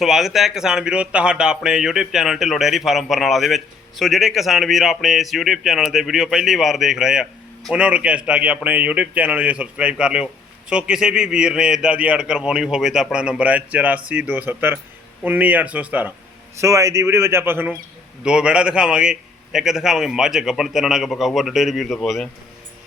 ਸਵਾਗਤ ਹੈ ਕਿਸਾਨ ਵੀਰੋ ਤੁਹਾਡਾ ਆਪਣੇ YouTube channel Dhillon dairy farm Barnala ਦੇ ਵਿੱਚ। ਸੋ ਜਿਹੜੇ ਕਿਸਾਨ ਵੀਰ ਆਪਣੇ ਇਸ YouTube ਚੈਨਲ ਤੇ ਵੀਡੀਓ ਪਹਿਲੀ ਵਾਰ ਦੇਖ ਰਹੇ ਆ, ਉਹਨਾਂ ਨੂੰ ਰਿਕਵੈਸਟ ਆ ਕਿ ਆਪਣੇ YouTube ਚੈਨਲ ਨੂੰ ਸਬਸਕ੍ਰਾਈਬ ਕਰ ਲਿਓ। ਸੋ ਕਿਸੇ ਵੀ ਵੀਰ ਨੇ ਇਦਾਂ ਦੀ ਐਡ ਕਰਵਾਉਣੀ ਹੋਵੇ ਤਾਂ ਆਪਣਾ ਨੰਬਰ ਹੈ 8427 19817 ਸੋ ਅੱਜ ਦੀ ਵੀਡੀਓ ਵਿੱਚ ਆਪਾਂ ਤੁਹਾਨੂੰ ਦੋ ਬੈੜਾ ਦਿਖਾਵਾਂਗੇ। ਇੱਕ ਦਿਖਾਵਾਂਗੇ ਮੱਝ, ਗੱਬਣ ਤਿੰਨ ਨਾਲ ਬਕਾਊਆ ਡਿਟੇਲ ਵੀਰ ਤੋਂ ਪੁੱਛਦੇ ਹਾਂ।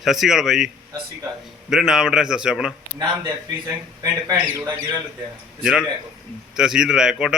ਸਤਿ ਸ਼੍ਰੀ ਅਕਾਲ ਬਾਈ ਜੀ। ਸਤਿ ਸ਼੍ਰੀ ਅਕਾਲ ਜੀ। ਵੀਰੇ ਨਾਮ ਐਡਰੈਸ ਦੱਸਿਓ ਆਪਣਾ। ਨਾਮ ਦੇਵਪ੍ਰੀਤ ਸਿੰਘ ਪਿੰਡ ਭੈਣੀ ਰੋੜਾ ਜ਼ਿਲ੍ਹਾ ਲੁਧਿਆਣਾ। ਜਿਹੜਾ ਤਹਿਸੀਲ ਰੈਕੋਟ, ਤਹਿਸੀਲ ਰਾਏਕੋਟ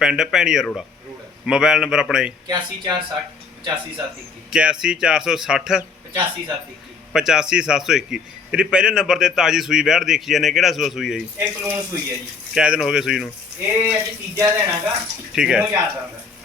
ਪਿੰਡ ਭੈਣੀ ਅਰੋੜਾ ਰੋੜਾ। ਮੋਬਾਈਲ ਨੰਬਰ ਆਪਣਾ ਜੀ। 8146 85721 81460 85721 85721 ਜਿਹੜੀ ਪਹਿਲੇ ਨੰਬਰ ਤੇ ਤਾਜੀ ਸੂਈ ਬੈੜ ਦੇਖੀ ਜਾਂਦੇ ਕਿਹੜਾ ਸੂਆ ਸੂਈ ਹੈ ਜੀ? ਇਹ ਕਲੂਨ ਸੂਈ ਹੈ ਜੀ। ਕਿਆ ਦਿਨ ਹੋ ਗਏ ਸੂਈ ਨੂੰ? ਇਹ ਅੱਜ ਤੀਜਾ ਦਿਨ ਹੈਗਾ ਠੀਕ ਹੈ।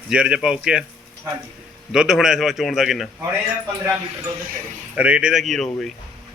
ਜੇਰ ਜਪਾ ਓਕੇ ਆ? ਹਾਂਜੀ। ਦੁੱਧ ਹੁਣ ਇਸ ਵਾਰ ਚੋਣ ਦਾ ਕਿੰਨਾ? ਹੁਣ ਇਹਦਾ 15 ਲੀਟਰ ਦੁੱਧ ਹੈ ਰੇਟ ਇਹਦਾ ਕੀ ਰਹੂਗਾ ਜੀ?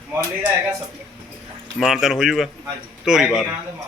ਮੁੱਲ ਇਹਦਾ ਹੈਗਾ 70 ਮਾਨਤਨ ਹੋ ਜਾਊਗਾ। ਹਾਂਜੀ। ਧੋਰੀ ਦਾ ਮਾ-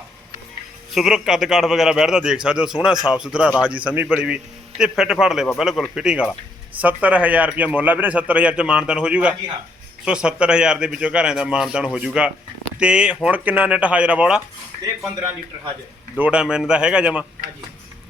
ਸੋ ਵੀਰੋ ਕੱਦ ਕਾਠ ਵਗੈਰਾ ਬੈਠਦਾ ਦੇਖ ਸਕਦੇ ਹੋ। ਸੋਹਣਾ ਸਾਫ਼ ਸੁਥਰਾ ਰਾਜੀ ਸਮੀ ਬੜੀ ਵੀ। ਤੇ ਫਿੱਟ ਫੜ ਲੈਵਾ ਬਿਲਕੁਲ ਫਿਟਿੰਗ ਵਾਲਾ। 70000 ਰੁਪਏ ਮੁੱਲ ਆ ਵੀਰੇ 70000 ਚ ਮਾਨਤਨ ਹੋ ਜਾਊਗਾ। ਹਾਂਜੀ ਹਾਂ। ਸੋ 70000 ਦੇ ਵਿੱਚੋਂ ਘਰਾਂ ਦਾ ਮਾਨਤਨ ਹੋ ਜਾਊਗਾ। ਤੇ ਹੁਣ ਕਿੰਨਾ ਨੈਟ ਹਾਜ਼ਰਾ ਬੋਲਾ ਤੇ 15 ਲੀਟਰ ਹਾਜ਼ਰ। ਦੋ ਟਾਈਮ ਇਹਨਾਂ ਦਾ ਹੈਗਾ ਜਮਾ। ਹਾਂਜੀ।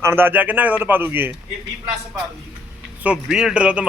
ਅੰਦਾਜ਼ਾ ਕਿੰਨਾ ਕੁ ਦੁੱਧ ਪਾ ਦੂਗੀ ਇਹ? ਇਹ 20 ਪਲੱਸ ਪਾ ਦੂ ਜੀ ਸੋ 20 ਲੀਟਰ ਦੁੱਧ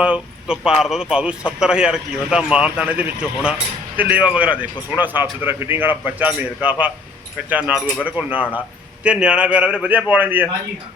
ਤੋਂ ਪਾਰ ਦੁੱਧ ਪਾ ਦੂ 70000 ਕੀਮਤ ਦਾ ਮਾਨਦਾਨੇ ਦੇ ਵਿੱਚ ਹੋਣਾ। ਤੇ ਲੇਵਾ ਵਗੈਰਾ ਦੇਖੋ ਸੋਹਣਾ ਸਾਫ਼ ਸੁਥਰਾ ਫਿਟਿੰਗ ਵਾਲਾ ਬੱਚਾ ਮੇਲ ਕਾਫਾ ਕੱਚਾ ਨਾੜੂ ਬਿਲਕੁਲ ਨਾਣਾ ਤੇ ਨਿਆਣਾ ਵਗੈਰਾ ਵੀਰੇ ਵਧੀਆ ਪਵਾ ਲੈਂਦੀ ਹੈ ਹਾਂਜੀ ਹਾਂ।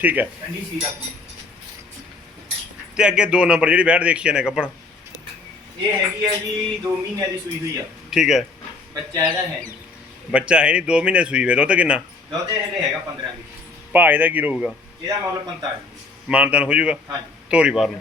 ਠੀਕ ਹੈ। ਠੰਡੀ ਸੀ ਰੱਖੀ ਤੇ ਅੱਗੇ ਦੋ ਨੰਬਰ ਜਿਹੜੀ ਬੈਠ ਦੇਖੀ ਨੇ ਗੱਬਣ ਇਹ ਹੈਗੀ ਹੈ ਜੀ 2 ਮਹੀਨਿਆਂ ਦੀ ਸੂਈ ਹੋਈ ਆ। ਠੀਕ ਹੈ। ਬੱਚਾ ਇਹਦਾ ਹੈ ਜੀ ਬੱਚਾ ਹੈ ਨਹੀਂ 2 ਮਹੀਨੇ ਸੂਈ ਵੇ ਦੁੱਧ ਕਿੰਨਾ? ਦੁੱਧ ਇਹਦੇ ਹੈਗਾ 15 ਲੀਟਰ ਭਾਅ ਇਹਦਾ ਕੀ ਰਹੂਗਾ? ਇਹਦਾ ਮੁੱਲ 45 ਮਾਨਦਾਨ ਹੋ ਜਾਊਗਾ? ਹਾਂਜੀ। ਧੋਰੀ ਬਾਰ ਨੂੰ।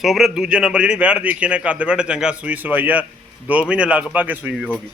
ਸੋ ਵੀਰੇ ਦੂਜੇ ਨੰਬਰ ਜਿਹੜੀ ਬੈਠ ਦੇਖੀ ਨੇ ਕੱਦ ਬੈਠ ਚੰਗਾ ਸੂਈ ਸਵਾਈ ਆ। 2 ਮਹੀਨੇ ਲਗਭਗ ਸੂਈ ਵੀ ਹੋਗੀ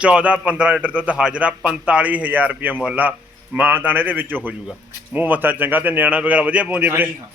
14 15 ਲੀਟਰ ਦੁੱਧ ਹਾਜ਼ਰਾ 45000 ਰੁਪਏ ਮੁੱਲ ਆ। ਮਾਨਦਾਨ ਇਹਦੇ ਵਿੱਚ ਹੋ ਜਾਊਗਾ। ਮੂੰਹ ਮੱਥਾ ਚੰਗਾ ਤੇ ਨਿਆਣਾ ਵਗੈਰਾ ਵਧੀਆ ਪਾਉਂਦੀ ਆ ਵੀਰੇ? ਹਾਂਜੀ ਹਾਂ।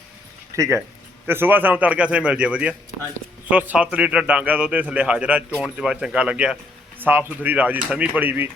ਠੀਕ ਹੈ। ਤੇ ਸਵੇਰ ਸ਼ਾਮ ਤੜਕੇ ਅਸਲੇ ਮਿਲ ਜੇ ਵਧੀਆ। ਹਾਂਜੀ। ਸੋ 7 ਲੀਟਰ ਡਾਂਗਾ ਦੁੱਧ ਦੇ ਥੱਲੇ ਹਾਜ਼ਰਾ ਚੋਣ ਚ ਬਾਅਦ ਚੰਗਾ ਲੱਗਿਆ। ਸਾਫ਼ ਸੁਥਰੀ ਰਾਜੀ ਸਮੀ ਪੜੀ ਵੀ।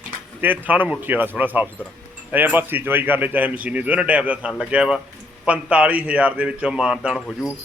ਤੇ ਥਣ ਮੁੱਠੀ ਵਾਲਾ ਥੋੜਾ ਸਾਫ਼ ਸੁਥਰਾ। ਇਹ ਆਪਾਂ ਚਵਾਈ ਕਰ ਲੈ ਚਾਹੇ ਮਸ਼ੀਨੀ ਦੋਨੋਂ ਟੈਪ ਦਾ ਥਣ ਲੱਗਿਆ ਵਾ। 45000 ਦੇ ਵਿੱਚੋਂ ਮਾਨਦਾਨ ਹੋ ਜੂ।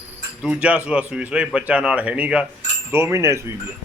ਦੂਜਾ ਸੂਆ ਸੂਈ ਸੋਈ ਬੱਚਾ ਨਾਲ ਹੈ ਨਹੀਂਗਾ 2 ਮਹੀਨੇ ਸੂਈ ਵੀ ਆ।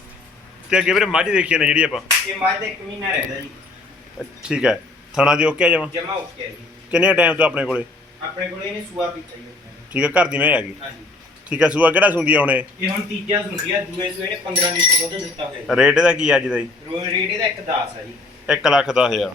ਤੇ ਅੱਗੇ ਵੀਰੇ ਮੱਝ ਦੇਖੀ ਨੇ ਜਿਹੜੀ ਆਪਾਂ। ਇਹ ਮੱਝ ਦਾ ਇੱਕ ਮਹੀਨਾ ਰਹਿੰਦਾ ਜੀ। ਠੀਕ ਹੈ। ਥਣਾ ਦੀ ਓਕੇ ਜਮਾ? ਜਮਾ ਓਕੇ ਜੀ। ਕਿੰਨੇ ਟਾਈਮ ਤੋਂ ਆਪਣੇ ਕੋਲੇ? ਆਪਣੇ ਕੋਲ ਇਹਨੇ ਸੂਆ ਪੀਤਾ ਜੀ। ਠੀਕ ਹੈ ਘਰ ਦੀ ਮੈਂ ਹੈਗੀ ਹਾਂਜੀ। ਠੀਕ ਹੈ ਸੂਆ ਕਿਹੜਾ ਸੁੰਦੀ ਆ ਹੁਣ ਇਹ? ਹੁਣ ਤੀਜਾ ਸੁਣਦੀ ਆ ਦੂਏ ਸੂਏ ਨੇ 15 ਲੀਟਰ ਦੁੱਧ ਦਿੱਤਾ ਹੋਇਆ ਰੇਟ ਇਹਦਾ ਕੀ ਆ ਅੱਜ ਦਾ ਜੀ? ਰੇਟ ਇਹਦਾ ਇੱਕ 10 ਆ ਜੀ। 1 ਲੱਖ ਦਸ ਹਜ਼ਾਰ।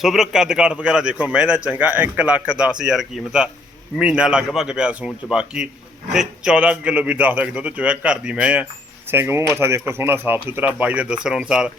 ਸੋ ਵੀਰੋ ਕੱਦ ਕਾਠ ਵਗੈਰਾ ਦੇਖੋ ਮੈਂ ਇਹਦਾ ਚੰਗਾ 1 ਲੱਖ 10 ਹਜ਼ਾਰ ਕੀਮਤ ਆ। ਮਹੀਨਾ ਲਗਭਗ ਪਿਆ ਸੂਣ ਚ ਬਾਕੀ। ਤੇ 14 ਕਿਲੋ ਵੀ 10 ਦਾ ਦੁੱਧ ਚੋਇਆ ਘਰ ਦੀ ਮੈਂ ਆ। ਸਿੰਘ ਮੂੰਹ ਮੱਥਾ ਦੇਖੋ ਸੋਹਣਾ ਸਾਫ਼ ਸੁਥਰਾ ਬਾਈ ਦੇ ਦੱਸਣ ਅਨੁਸਾਰ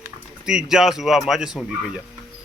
ਤੀਜਾ ਸੂਆ ਮੱਝ ਸੂੰਦੀ ਪਈ ਆ।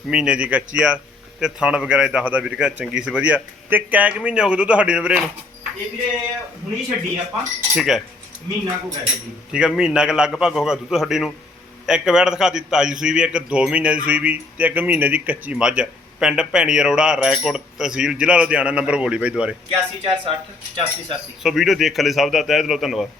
ਮਹੀਨੇ ਦੀ ਕੱਚੀ ਆ ਤੇ ਥਣ ਵਗੈਰਾ ਦੱਸਦਾ ਵੀਰ ਕਾ ਚੰਗੀ ਸੀ ਵਧੀਆ। ਤੇ ਕੈ ਕੁ ਮਹੀਨੇ ਹੋ ਗਏ ਦੁੱਧ ਹੱਡੀ ਨੂੰ ਵੀਰੇ ਨੂੰ? ਇਹ ਵੀਰੇ ਹੁਣੀ ਛੱਡੀ ਆਪਾਂ। ਠੀਕ ਹੈ। ਮਹੀਨਾ ਕੋ ਕਹਿ ਜੀ। ਠੀਕ ਹੈ ਮਹੀਨਾ ਕੁ ਲਗਭਗ ਹੋਗਾ ਦੁੱਧ ਹੱਡੀ ਨੂੰ। ਇੱਕ ਵੈੜ ਦਿਖਾਤੀ ਤਾਜੀ ਸੂਈ ਵੀ ਇੱਕ 2 ਮਹੀਨੇ ਦੀ ਸੂਈ ਵੀ ਤੇ ਇੱਕ ਮਹੀਨੇ ਦੀ ਕੱਚੀ ਮੱਝ। ਪਿੰਡ ਭੈਣੀ ਅਰੋੜਾ ਰੈਕੋਰਡ ਤਹਿਸੀਲ ਜ਼ਿਲ੍ਹਾ ਲੁਧਿਆਣਾ ਨੰਬਰ ਬੋਲੀ ਬਾਈ ਦੁਆਰੇ। 8160 847 ਸੋ ਵੀਡੀਓ ਦੇਖਣ ਲਈ ਸਭ ਦਾ ਤਹਿ ਦਿਲੋਂ ਧੰਨਵਾਦ।